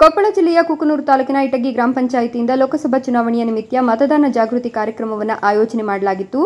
ಕೊಪ್ಪಳ ಜಿಲ್ಲೆಯ ಕುಕನೂರು ತಾಲೂಕಿನ ಇಟಗಿ ಗ್ರಾಮ ಪಂಚಾಯಿತಿಯಿಂದ ಲೋಕಸಭಾ ಚುನಾವಣೆಯ ನಿಮಿತ್ತ ಮತದಾನ ಜಾಗೃತಿ ಕಾರ್ಯಕ್ರಮವನ್ನು ಆಯೋಜನೆ ಮಾಡಲಾಗಿತ್ತು.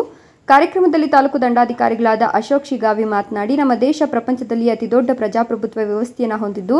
ಕಾರ್ಯಕ್ರಮದಲ್ಲಿ ತಾಲೂಕು ದಂಡಾಧಿಕಾರಿಗಳಾದ ಅಶೋಕ್ ಶಿಗಾವಿ ಮಾತನಾಡಿ, ನಮ್ಮ ದೇಶ ಪ್ರಪಂಚದಲ್ಲಿ ಅತಿದೊಡ್ಡ ಪ್ರಜಾಪ್ರಭುತ್ವ ವ್ಯವಸ್ಥೆಯನ್ನು ಹೊಂದಿದ್ದು,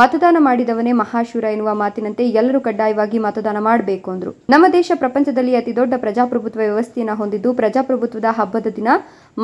ಮತದಾನ ಮಾಡಿದವನೇ ಮಹಾಶೂರ ಎನ್ನುವ ಮಾತಿನಂತೆ ಎಲ್ಲರೂ ಕಡ್ಡಾಯವಾಗಿ ಮತದಾನ ಮಾಡಬೇಕು ಅಂದರು. ನಮ್ಮ ದೇಶ ಪ್ರಪಂಚದಲ್ಲಿ ಅತಿದೊಡ್ಡ ಪ್ರಜಾಪ್ರಭುತ್ವ ವ್ಯವಸ್ಥೆಯನ್ನು ಹೊಂದಿದ್ದು, ಪ್ರಜಾಪ್ರಭುತ್ವದ ಹಬ್ಬದ ದಿನ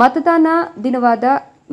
ಮತದಾನ ದಿನವಾದ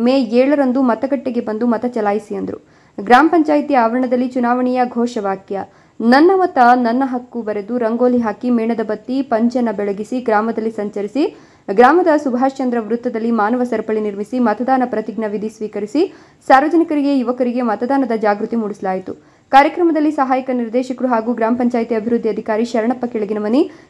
ಮೇ ಏಳರಂದು ಮತಗಟ್ಟೆಗೆ ಬಂದು ಮತ ಚಲಾಯಿಸಿ ಅಂದರು. ಗ್ರಾಮ ಪಂಚಾಯಿತಿ ಆವರಣದಲ್ಲಿ ಚುನಾವಣೆಯ ಘೋಷವಾಕ್ಯ. ನನ್ನ ಮತ, ನನ್ನ ಹಕ್ಕು ಬರೆದು ರಂಗೋಲಿ ಹಾಕಿ ಮೇಣದ ಬತ್ತಿ, ಪಂಚನ ಬೆಳಗಿಸಿ ಗ್ರಾಮದಲ್ಲಿ ಸಂಚರಿಸಿ, ಗ್ರಾಮದ ಸುಭಾಷ್ ಚಂದ್ರ ವೃತ್ತದಲ್ಲಿ ಮಾನವ ಸರಪಳಿ ನಿರ್ಮಿಸಿ, ಮತದಾನ ಪ್ರತಿಜ್ಞಾ ವಿಧಿ ಸ್ವೀಕರಿಸಿ, ಸಾರ್ವಜನಿಕರಿಗೆ, ಯುವಕರಿಗೆ ಮತದಾನದ ಜಾಗೃತಿ ಮೂಡಿಸಲಾಯಿತು. ಕಾರ್ಯಕ್ರಮದಲ್ಲಿ ಸಹಾಯಕ ನಿರ್ದೇಶಕರು ಹಾಗೂ ಗ್ರಾಮ ಪಂಚಾಯಿತಿ ಅಭಿವೃದ್ಧಿ ಅಧಿಕಾರಿ ಶರಣಪ್ಪ ಕೆಳಗಿನಮನಿ,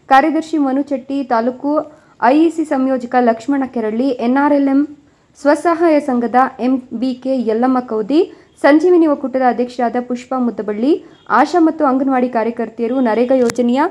ಕಾರ್ಯದರ್ಶಿ ಮನು ಚೆಟ್ಟಿ, ತಾಲೂಕು ಐಇಸಿ ಸಂಯೋಜಕ ಲಕ್ಷ್ಮಣ ಕೆರಳ್ಳಿ, ಎನ್ಆರ್ಎಲ್ಎಂ ಸ್ವಸಹಾಯ ಸಂಘದ ಎಂಬಿಕೆ ಯಲ್ಲಮ್ಮ ಕೌದಿ ಸಂಜೀವಿನಿ ಒಕ್ಕೂಟದ ಅಧ್ಯಕ್ಷರಾದ ಪುಷ್ಪಾ ಮುದ್ದಬಳ್ಳಿ, ಆಶಾ ಮತ್ತು ಅಂಗನವಾಡಿ ಕಾರ್ಯಕರ್ತೆಯರು ನರೇಗಾ ಯೋಜನೆಯ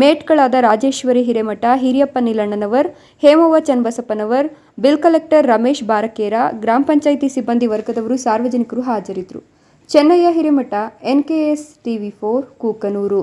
ಮೇಟ್ಗಳಾದ ರಾಜೇಶ್ವರಿ ಹಿರೇಮಠ, ಹಿರಿಯಪ್ಪ ನೀಲಣ್ಣನವರ್, ಹೇಮವ್ವ ಚನ್ನಬಸಪ್ಪನವರ್, ಬಿಲ್ ಕಲೆಕ್ಟರ್ ರಮೇಶ್ ಬಾರಕೇರ, ಗ್ರಾಮ ಪಂಚಾಯಿತಿ ಸಿಬ್ಬಂದಿ ವರ್ಗದವರು ಸಾರ್ವಜನಿಕರು ಹಾಜರಿದ್ದರು. Chennayya Hiremath, NKS TV four, Kukanur.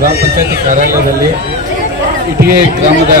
ಗ್ರಾಮ ಪಂಚಾಯತಿ ಕಾರ್ಯಾಲಯದಲ್ಲಿ ಗ್ರಾಮದ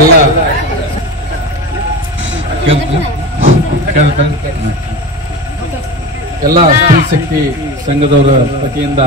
ಎಲ್ಲ ಎಲ್ಲ ಸ್ತ್ರೀ ಶಕ್ತಿ ಸಂಘದವರ ವತಿಯಿಂದ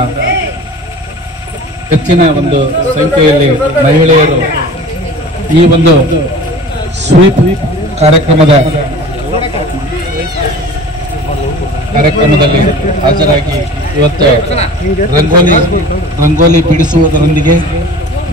ಹೆಚ್ಚಿನ ಒಂದು ಸಂಖ್ಯೆಯಲ್ಲಿ ಮಹಿಳೆಯರು ಈ ಒಂದು ಸ್ವೀಪ್ ಕಾರ್ಯಕ್ರಮದ ಕಾರ್ಯಕ್ರಮದಲ್ಲಿ ಹಾಜರಾಗಿ ಇವತ್ತು ರಂಗೋಲಿ ರಂಗೋಲಿ ಬಿಡಿಸುವುದರೊಂದಿಗೆ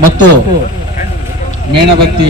ಮತ್ತು ಮೇಣಬತ್ತಿ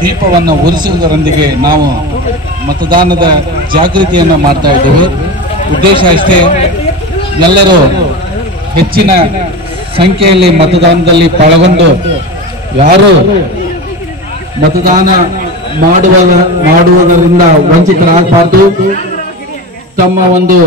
ದೀಪವನ್ನು ಉರಿಸುವುದರೊಂದಿಗೆ ನಾವು ಮತದಾನದ ಜಾಗೃತಿಯನ್ನು ಮಾಡ್ತಾ ಇದ್ದೇವೆ. ಉದ್ದೇಶ ಅಷ್ಟೇ, ಎಲ್ಲರೂ ಹೆಚ್ಚಿನ ಸಂಖ್ಯೆಯಲ್ಲಿ ಮತದಾನದಲ್ಲಿ ಪಾಲ್ಗೊಂಡು ಯಾರು ಮತದಾನ ಮಾಡುವ, ಮಾಡುವುದರಿಂದ ವಂಚಿತರಾಗಬಾರ್ದು. ತಮ್ಮ ಒಂದು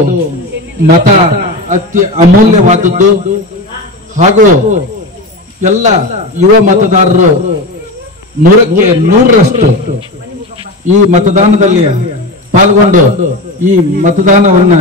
ಮತ ಅತ್ಯ ಅಮೂಲ್ಯವಾದದ್ದು. ಹಾಗೂ ಎಲ್ಲ ಯುವ ಮತದಾರರು ನೂರಕ್ಕೆ ನೂರರಷ್ಟು ಈ ಮತದಾನದಲ್ಲಿ ಪಾಲ್ಗೊಂಡು ಈ ಮತದಾನವನ್ನ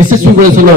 ಯಶಸ್ವಿಗೊಳಿಸಲು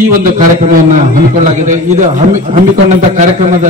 ಈ ಒಂದು ಕಾರ್ಯಕ್ರಮವನ್ನ ಹಮ್ಮಿಕೊಳ್ಳಲಾಗಿದೆ. ಇದು ಹಮ್ಮಿ, ಹಮ್ಮಿಕೊಂಡಂತ ಕಾರ್ಯಕ್ರಮದ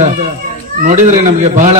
ನೋಡಿದ್ರೆ ನಮಗೆ ಬಹಳ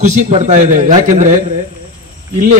ಖುಷಿ ಪಡ್ತಾ ಇದೆ. ಯಾಕೆಂದ್ರೆ ಇಲ್ಲಿ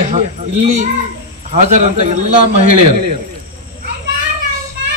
ಇಲ್ಲಿ ಹಾಜರಂತ ಎಲ್ಲಾ ಮಹಿಳೆಯರು.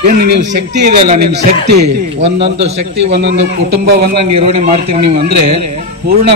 ಏನು ನೀವು ಶಕ್ತಿ ಇದೆಯಲ್ಲ? ನಿಮ್ ಶಕ್ತಿ, ಒಂದೊಂದು ಶಕ್ತಿ, ಒಂದೊಂದು ಕುಟುಂಬವನ್ನ ನಿರ್ವಹಣೆ ಮಾಡ್ತೀರಿ ನೀವು ಅಂದ್ರೆ ಪೂರ್ಣ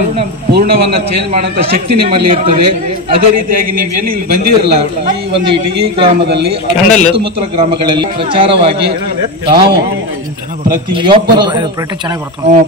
ಪೂರ್ಣವನ್ನ ಚೇಂಜ್ ಮಾಡುವಂತ ಶಕ್ತಿ ನಿಮ್ಮಲ್ಲಿ ಇರ್ತದೆ. ಅದೇ ರೀತಿಯಾಗಿ ನೀವು ಎಲ್ಲಿ ಇಲ್ಲಿ ಬಂದಿರಲ್ಲ ಈ ಒಂದು ಇಡಗಿ ಗ್ರಾಮದಲ್ಲಿ ಸುತ್ತಮುತ್ತಲ ಗ್ರಾಮಗಳಲ್ಲಿ ಪ್ರಚಾರವಾಗಿ ತಾವು ಪ್ರತಿಯೊಬ್ಬರು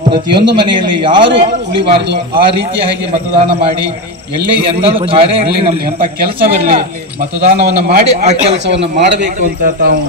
ಪ್ರತಿಯೊಂದು ಮನೆಯಲ್ಲಿ ಯಾರು ಉಳಿಬಾರದು ಆ ರೀತಿಯಾಗಿ ಮತದಾನ ಮಾಡಿ ಎಲ್ಲೇ ಎಂದಾದ್ರೂ ಕಾರ್ಯ ಇರಲಿ ನಮ್ದು ಎಂತ ಕೆಲಸವಿರಲಿ ಮತದಾನವನ್ನು ಮಾಡಿ ಆ ಕೆಲಸವನ್ನು ಮಾಡಬೇಕು ಅಂತ ತಾವು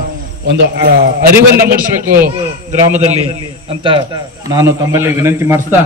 ಒಂದು ಅರಿವನ್ನ ಮೂಡಿಸ್ಬೇಕು ಗ್ರಾಮದಲ್ಲಿ ಅಂತ ನಾನು ತಮ್ಮಲ್ಲಿ ವಿನಂತಿ ಮಾಡಿಸ್ತಾ,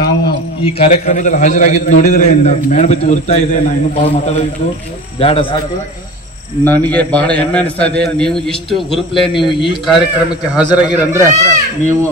ತಾವು ಈ ಕಾರ್ಯಕ್ರಮದಲ್ಲಿ ಹಾಜರಾಗಿದ್ದು ನೋಡಿದ್ರೆ ಮೇಣಬತ್ತಿ ಉರ್ತಾ ಇದೆ, ನಾ ಇನ್ನೂ ಬಹಳ ಮಾತಾಡೋದಿತ್ತು ಬೇಡ ಸಾಕು. ನನಗೆ ಬಹಳ ಹೆಮ್ಮೆ ಅನಿಸ್ತಾ ಇದೆ, ನೀವು ಇಷ್ಟು ಗುರುಪ್ಲೆ ನೀವು ಈ ಕಾರ್ಯಕ್ರಮಕ್ಕೆ ಹಾಜರಾಗಿರಂದ್ರೆ ನೀವು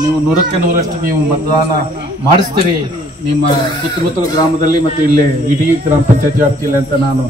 ನೀವು ನೂರಕ್ಕೆ ನೂರಷ್ಟು ನೀವು ಮತದಾನ ಮಾಡಿಸ್ತೀರಿ. ನಿಮ್ಮ ಸುತ್ತಮುತ್ತಲ ಗ್ರಾಮದಲ್ಲಿ ಮತ್ತು ಇಲ್ಲಿ ಇಡೀ ಗ್ರಾಮ ಪಂಚಾಯತ್ ವ್ಯಾಪ್ತಿಯಲ್ಲಿ ಅಂತ ನಾನು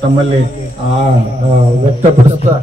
ತಮ್ಮಲ್ಲಿ ಆ, ವ್ಯಕ್ತಪಡಿಸ್ತಾ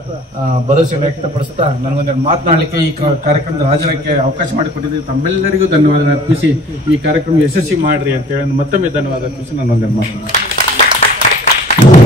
ಭರವಸೆ ವ್ಯಕ್ತಪಡಿಸ್ತಾ ನನಗೊಂದೆರಡು ಮಾತನಾಡಲಿಕ್ಕೆ ಈ ಕಾರ್ಯಕ್ರಮದ ಹಾಜರಕ್ಕೆ ಅವಕಾಶ ಮಾಡಿಕೊಟ್ಟಿದ್ದೀವಿ ತಮ್ಮೆಲ್ಲರಿಗೂ ಧನ್ಯವಾದ ಅರ್ಪಿಸಿ ಈ ಕಾರ್ಯಕ್ರಮ ಯಶಸ್ವಿ ಮಾಡ್ರಿ ಅಂತ ಹೇಳಿ ಮತ್ತೊಮ್ಮೆ ಧನ್ಯವಾದ ಅರ್ಪಿಸಿ ನಾನು ಒಂದೆರಡು ಮಾತು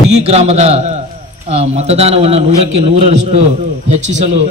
ಈ ಗ್ರಾಮದ ಮತದಾನವನ್ನು ನೂರಕ್ಕೆ ನೂರರಷ್ಟು ಹೆಚ್ಚಿಸಲು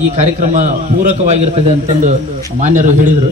ಈ ಕಾರ್ಯಕ್ರಮ ಪೂರಕವಾಗಿರ್ತದೆ ಅಂತಂದು ಮಾನ್ಯರು ಹೇಳಿದರು.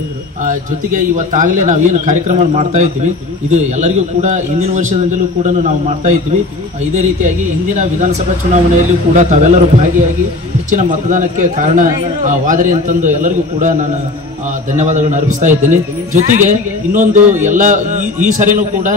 ಜೊತೆಗೆ ಇವತ್ತಾಗಲೇ ನಾವು ಏನು ಕಾರ್ಯಕ್ರಮ ಮಾಡ್ತಾ ಇದ್ದೀವಿ ಇದು ಎಲ್ಲರಿಗೂ ಕೂಡ ಹಿಂದಿನ ವರ್ಷದಿಂದಲೂ ಕೂಡ ನಾವು ಮಾಡ್ತಾ ಇದ್ದೀವಿ. ಆ, ಇದೇ ರೀತಿಯಾಗಿ ಹಿಂದಿನ ವಿಧಾನಸಭಾ ಚುನಾವಣೆಯಲ್ಲೂ ಕೂಡ ತಾವೆಲ್ಲರೂ ಭಾಗಿಯಾಗಿ ಹೆಚ್ಚಿನ ಮತದಾನಕ್ಕೆ ಕಾರಣ ವಾದರಿ ಅಂತಂದು ಎಲ್ಲರಿಗೂ ಕೂಡ ನಾನು ಧನ್ಯವಾದಗಳನ್ನು ಅರ್ಪಿಸ್ತಾ ಇದ್ದೀನಿ. ಜೊತೆಗೆ ಇನ್ನೊಂದು ಎಲ್ಲ ಈ- ಸರಿನೂ ಕೂಡ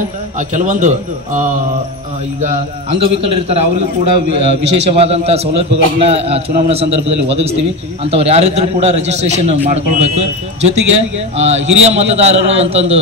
ಕೆಲವೊಂದು ಈಗ ಅಂಗವಿಕಲರಿರ್ತಾರೆ, ಅವರಿಗೂ ಕೂಡ ವಿಶೇಷವಾದಂಥ ಸೌಲಭ್ಯಗಳನ್ನ ಚುನಾವಣಾ ಸಂದರ್ಭದಲ್ಲಿ ಒದಗಿಸ್ತೀವಿ. ಅಂತವ್ರು ಯಾರಿದ್ರು ಕೂಡ ರಿಜಿಸ್ಟ್ರೇಷನ್ ಮಾಡ್ಕೊಳ್ಬೇಕು. ಜೊತೆಗೆ ಹಿರಿಯ ಮತದಾರರು ಅಂತಂದು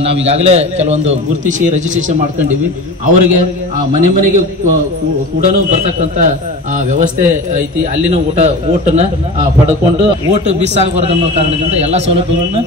ನಾವೀಗಾಗಲೇ ಕೆಲವೊಂದು ಗುರುತಿಸಿ ರಿಜಿಸ್ಟ್ರೇಷನ್ ಮಾಡ್ಕೊಂಡಿವಿ. ಅವರಿಗೆ ಮನೆ ಮನೆಗೆ ಕೂಡ ಬರ್ತಕ್ಕಂಥ ವ್ಯವಸ್ಥೆ ಐತಿ. ಅಲ್ಲಿನ ಊಟ ಓಟನ್ನ ಪಡ್ಕೊಂಡು ಓಟ್ ಮಿಸ್ ಆಗಬಾರ್ದು ಅನ್ನೋ ಕಾರಣದಿಂದ ಎಲ್ಲಾ ಸೌಲಭ್ಯಗಳನ್ನು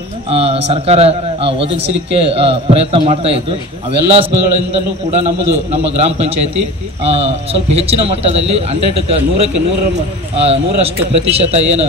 ಸರ್ಕಾರ ಒದಗಿಸಲಿಕ್ಕೆ ಪ್ರಯತ್ನ ಮಾಡ್ತಾ ಇದ್ದು, ಅವೆಲ್ಲ ಸಭೆಗಳಿಂದಲೂ ಕೂಡ ನಮ್ಮದು, ನಮ್ಮ ಗ್ರಾಮ ಪಂಚಾಯತಿ ಸ್ವಲ್ಪ ಹೆಚ್ಚಿನ ಮಟ್ಟದಲ್ಲಿ ಹಂಡ್ರೆಡ್ ನೂರಕ್ಕೆ ನೂರ ನೂರರಷ್ಟು ಪ್ರತಿಶತ ಏನು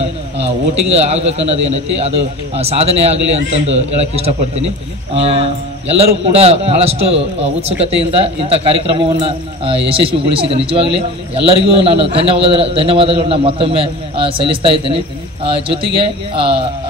ವೋಟಿಂಗ್ ಆಗ್ಬೇಕನ್ನೋದು ಏನೈತಿ, ಅದು ಸಾಧನೆ ಆಗಲಿ ಅಂತಂದು ಹೇಳಕ್ ಇಷ್ಟಪಡ್ತೀನಿ. ಎಲ್ಲರೂ ಕೂಡ ಬಹಳಷ್ಟು ಉತ್ಸುಕತೆಯಿಂದ ಇಂಥ ಕಾರ್ಯಕ್ರಮವನ್ನ ಯಶಸ್ವಿಗೊಳಿಸಿದೆ. ನಿಜವಾಗ್ಲಿ, ಎಲ್ಲರಿಗೂ ನಾನು ಧನ್ಯವಾದ, ಧನ್ಯವಾದಗಳನ್ನ ಮತ್ತೊಮ್ಮೆ ಸಲ್ಲಿಸ್ತಾ ಇದ್ದೇನೆ. ಜೊತೆಗೆ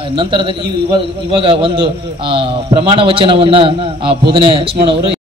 ನಂತರದಲ್ಲಿ ಈ- ಇವಾಗ ಇವಾಗ ಒಂದು ಪ್ರಮಾಣ ವಚನವನ್ನ ಆ, ಬೋಧನೆ ಲಕ್ಷ್ಮಣ್ ಅವರು